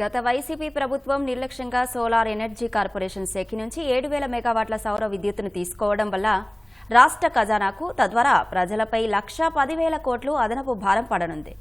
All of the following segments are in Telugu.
గత వైసీపీ ప్రభుత్వం నిర్లక్ష్యంగా సోలార్ ఎనర్జీ కార్పొరేషన్ శాఖ నుంచి ఏడు వేల మెగావాట్ల సౌర విద్యుత్తును తీసుకోవడం వల్ల రాష్ట్ర ఖజానాకు తద్వారా ప్రజలపై లక్షా పదివేల కోట్లు అదనపు భారం పడనుంది.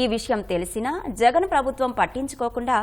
ఈ విషయం తెలిసినా జగన్ ప్రభుత్వం పట్టించుకోకుండా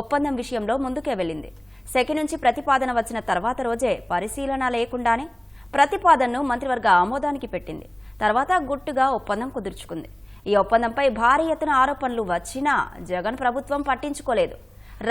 ఒప్పందం విషయంలో ముందుకే వెళ్ళింది. సెకి నుంచి ప్రతిపాదన వచ్చిన తర్వాత రోజే పరిశీలన లేకుండానే ప్రతిపాదనను మంత్రివర్గ ఆమోదానికి పెట్టింది. తర్వాత గుట్టుగా ఒప్పందం కుదుర్చుకుంది. ఈ ఒప్పందంపై భారీ ఎత్తున ఆరోపణలు వచ్చినా జగన్ ప్రభుత్వం పట్టించుకోలేదు.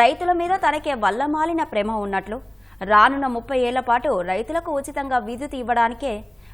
రైతుల మీద తనకే వల్లమాలిన ప్రేమ ఉన్నట్లు రానున్న ముప్పై ఏళ్ళ పాటు రైతులకు ఉచితంగా విద్యుత్ ఇవ్వడానికే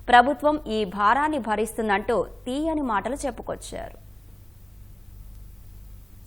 ప్రభుత్వం ఈ భారాన్ని భరిస్తుందంటూ తీయని మాటలు చెప్పుకొచ్చారు.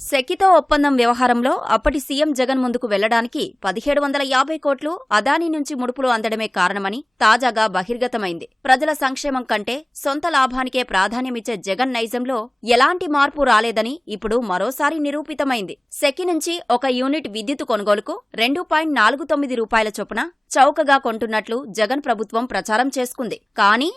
సెకితో ఒప్పందం వ్యవహారంలో అప్పటి సీఎం జగన్ ముందుకు వెళ్ళడానికి పదిహేడు వందల యాభై కోట్లు అదానీ నుంచి ముడుపులు అందడమే కారణమని తాజాగా బహిర్గతమైంది. ప్రజల సంక్షేమం కంటే సొంత లాభానికే ప్రాధాన్యమిచ్చే జగన్ నైజంలో ఎలాంటి మార్పు రాలేదని ఇప్పుడు మరోసారి నిరూపితమైంది. సెకి నుంచి ఒక యూనిట్ విద్యుత్ కొనుగోలుకు రెండు పాయింట్ నాలుగు తొమ్మిది రూపాయల చొప్పున చౌకగా కొంటున్నట్లు జగన్ ప్రభుత్వం ప్రచారం చేసుకుంది. కానీ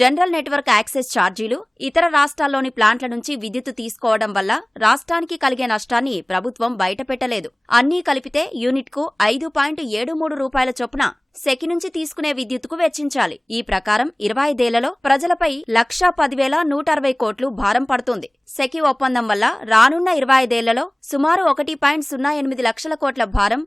జనరల్ నెట్వర్క్ యాక్సెస్ ఛార్జీలు ఇతర రాష్ట్రాల్లోని ప్లాంట్ల నుంచి విద్యుత్ తీసుకోవడం వల్ల రాష్ట్రానికి కలిగే నష్టాన్ని ప్రభుత్వం బయటపెట్టలేదు. అన్నీ కలిపితే యూనిట్కు ఐదు పాయింట్ ఏడు మూడు రూపాయల చొప్పున సెకి నుంచి తీసుకునే విద్యుత్కు వెచ్చించాలి. ఈ ప్రకారం ఇరవై ఐదేళ్ళలో ప్రజలపై లక్షా పదివేల నూట అరవై కోట్లు భారం పడుతుంది. సెకి ఒప్పందం వల్ల రానున్న ఇరవై ఐదేళ్ళలో సుమారు ఒకటి పాయింట్ సున్నా ఎనిమిది లక్షల కోట్ల భారం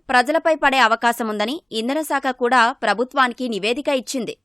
ప్రజలపై పడే అవకాశముందని ఇంధన శాఖ కూడా ప్రభుత్వానికి నివేదిక ఇచ్చింది.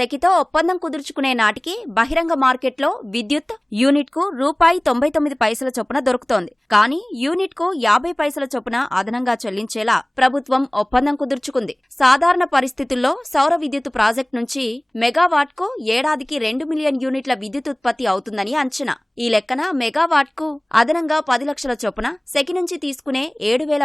సెకితో ఒప్పందం కుదుర్చుకునే నాటికి బహిరంగ మార్కెట్లో విద్యుత్ యూనిట్కు రూపాయి తొంభై తొమ్మిది పైసల చొప్పున దొరుకుతోంది. కానీ యూనిట్కు యాభై పైసల చొప్పున అదనంగా చెల్లించేలా ప్రభుత్వం ఒప్పందం కుదుర్చుకుంది. సాధారణ పరిస్థితుల్లో సౌర విద్యుత్ ప్రాజెక్టు నుంచి మెగావాట్కు ఏడాదికి రెండు మిలియన్ యూనిట్ల విద్యుత్ ఉత్పత్తి అవుతుందని అంచనా. ఈ లెక్కన మెగావాట్కు అదనంగా పది లక్షల చొప్పున సెకి నుంచి తీసుకునే ఏడు వేల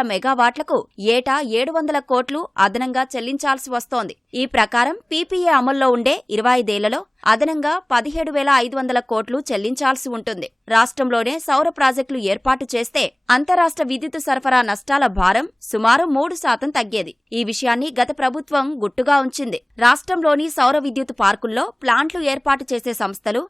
మెగావాట్లకు ఏటా ఏడు వందల కోట్లు అదనంగా చెల్లించాల్సి వస్తోంది. ఈ ప్రకారం పీపీఏ అమల్లో ఉండే ఇరవై ఐదేళ్ళలో అదనంగా పదిహేడు వేల ఐదు వందల కోట్లు చెల్లించాల్సి ఉంటుంది. రాష్ట్రంలోనే సౌర ప్రాజెక్టులు ఏర్పాటు చేస్తే అంతరాష్ట్ర విద్యుత్ సరఫరా నష్టాల భారం సుమారు మూడు శాతం తగ్గేది. ఈ విషయాన్ని గత ప్రభుత్వం గుట్టుగా ఉంచింది. రాష్ట్రంలోని సౌర విద్యుత్ పార్కుల్లో ప్లాంట్లు ఏర్పాటు చేసే సంస్థలు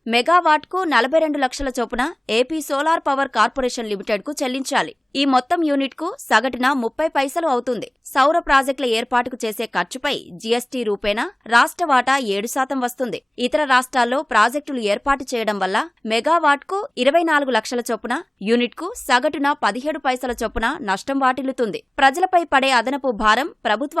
మెగావాట్కు నలభై రెండు లక్షల చొప్పున ఏపీ సోలార్ పవర్ కార్పొరేషన్ లిమిటెడ్కు చెల్లించాలి. ఈ మొత్తం యూనిట్కు సగటున ముప్పై పైసలు అవుతుంది. సౌర ప్రాజెక్టుల ఏర్పాటుకు చేసే ఖర్చుపై జీఎస్టీ రూపేణా రాష్ట్ర వాటా ఏడు శాతం వస్తుంది. ఇతర రాష్ట్రాల్లో ప్రాజెక్టులు ఏర్పాటు చేయడం వల్ల మెగావాట్కు ఇరవై నాలుగు లక్షల చొప్పున యూనిట్కు సగటున పదిహేడు పైసల చొప్పున నష్టం వాటిల్లుతుంది. ప్రజలపై పడే అదనపు భారం ప్రభుత్వ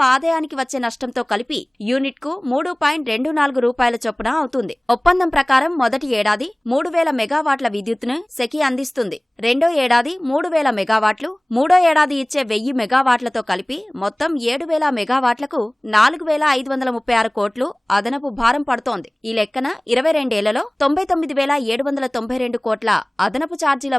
ఆదాయానికి వచ్చే నష్టంతో కలిపి యూనిట్కు మూడు పాయింట్ రెండు నాలుగు రూపాయల చొప్పున అవుతుంది. ఒప్పందం ప్రకారం మొదటి ఏడాది మూడు వేల మెగావాట్ల విద్యుత్ను సెకి అందిస్తుంది. రెండో ఏడాది మూడు వేల మెగావాట్ మెగావాట్లు మూడో ఏడాది ఇచ్చే వెయ్యి మెగావాట్లతో కలిపి మొత్తం ఏడు వేల మెగావాట్లకు నాలుగు వేల ఐదు వందల ముప్పై ఆరు కోట్లు అదనపు భారం పడుతోంది. ఈ లెక్కన ఇరవై రెండేళ్ళలో తొంభై తొమ్మిది వేల ఏడు వందల తొంభై రెండు కోట్ల అదనపు ఛార్జీల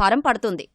భారం పడుతుంది.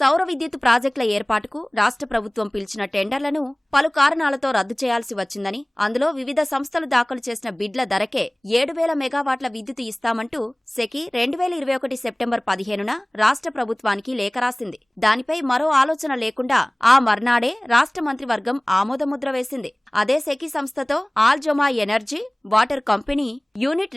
సౌర విద్యుత్ ప్రాజెక్టుల ఏర్పాటుకు రాష్ట్ర ప్రభుత్వం పిలిచిన టెండర్లను పలు కారణాలతో రద్దు చేయాల్సి వచ్చిందని అందులో వివిధ సంస్థలు దాఖలు చేసిన బిడ్ల ధరకే ఏడు వేల మెగావాట్ల విద్యుత్ ఇస్తామంటూ సెకి రెండు వేల ఇరవై ఒకటి సెప్టెంబర్ పదిహేనున రాష్ట్ర ప్రభుత్వానికి లేఖ రాసింది. దానిపై మరో ఆలోచన లేకుండా ఆ మర్నాడే రాష్ట్ర మంత్రివర్గం ఆమోదముద్ర వేసింది. అదే సెకి సంస్థతో ఆల్జొమా ఎనర్జీ వాటర్ కంపెనీ యూనిట్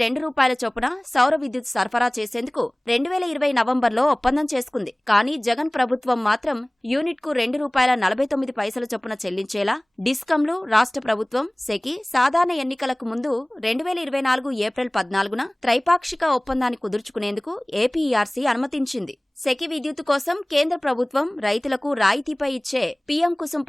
రెండు రూపాయల చొప్పున సౌర విద్యుత్ సరఫరా చేసేందుకు రెండు వేల ఇరవై నవంబర్లో ఒప్పందం చేసుకుంది. కానీ జగన్ ప్రభుత్వం ప్రభుత్వం మాత్రం యూనిట్కు రెండు రూపాయల నలభై తొమ్మిది పైసల చొప్పున చెల్లించేలా డిస్కంలు రాష్ట్ర ప్రభుత్వం సెకి సాధారణ ఎన్నికలకు ముందు రెండు వేల ఇరవై నాలుగు ఏప్రిల్ పద్నాలుగున త్రైపాక్షిక ఒప్పందాన్ని కుదుర్చుకునేందుకు ఏపీఆర్సీ అనుమతించింది. సెకి విద్యుత్ కోసం కేంద్ర ప్రభుత్వం రైతులకు రాయితీపై ఇచ్చే పీఎం కుసుం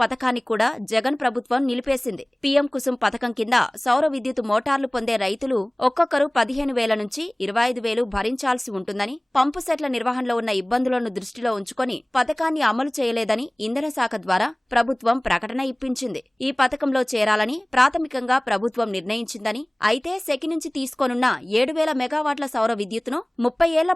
పథకాన్ని కూడా జగన్ ప్రభుత్వం నిలిపేసింది. పీఎం కుసుం పథకం కింద సౌర విద్యుత్ మోటార్లు పొందే రైతులు ఒక్కొక్కరు పదిహేను వేల నుంచి ఇరవై ఐదు వేలు భరించాల్సి ఉంటుందని పంపు సెట్ల నిర్వహణలో ఉన్న ఇబ్బందులను దృష్టిలో ఉంచుకొని పథకాన్ని అమలు చేయలేదని ఇంధన శాఖ ద్వారా ప్రభుత్వం ప్రకటన ఇప్పించింది. ఈ పథకంలో చేరాలని ప్రాథమికంగా ప్రభుత్వం నిర్ణయించిందని అయితే సెకి నుంచి తీసుకోనున్న ఏడు వేల మెగావాట్ల సౌర విద్యుత్ను ముప్పై ఏళ్ళ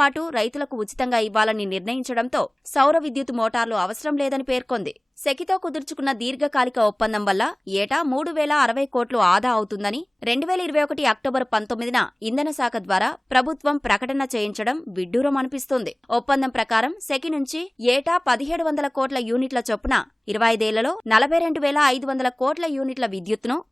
పాటు రైతులకు ఉచితంగా ఇవ్వాలని నిర్ణయించడంతో సౌర విద్యుత్ మోటార్లు అవసరం లేదని పేర్కొంది. సెకితో కుదుర్చుకున్న దీర్ఘకాలిక ఒప్పందం వల్ల ఏటా మూడు వేల అరవై కోట్లు ఆదా అవుతుందని రెండు వేల ఇరవై ఒకటి అక్టోబర్ పంతొమ్మిదిన ఇంధన శాఖ ద్వారా ప్రభుత్వం ప్రకటన చేయించడం విడ్డూరం అనిపిస్తోంది. ఒప్పందం ప్రకారం సెకి నుంచి ఏటా పదిహేడు వందల కోట్ల యూనిట్ల చొప్పున ఇరవై ఐదేళ్ళలో నలభై రెండు వేల ఐదు వందల కోట్ల యూనిట్ల విద్యుత్తును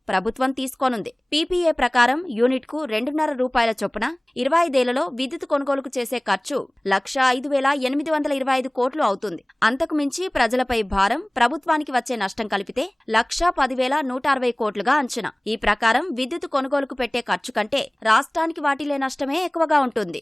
ప్రభుత్వం తీసుకోనుంది. పీపీఏ ప్రకారం యూనిట్కు రెండున్నర రూపాయల చొప్పున ఇరవై ఐదేళ్ళలో విద్యుత్ కొనుగోలుకు చేసే ఖర్చు లక్ష ఐదు వేల ఎనిమిది వందల ఇరవై ఐదు కోట్లు అవుతుంది. అంతకు మించి ప్రజలపై భారం ప్రభుత్వానికి వచ్చే నష్టం కలిపితే లక్ష పదివేల నూట అరవై కోట్లుగా అంచనా. ఈ ప్రకారం విద్యుత్ కొనుగోలుకు పెట్టే ఖర్చు కంటే రాష్ట్రానికి వాటిలే నష్టమే ఎక్కువగా ఉంటుంది.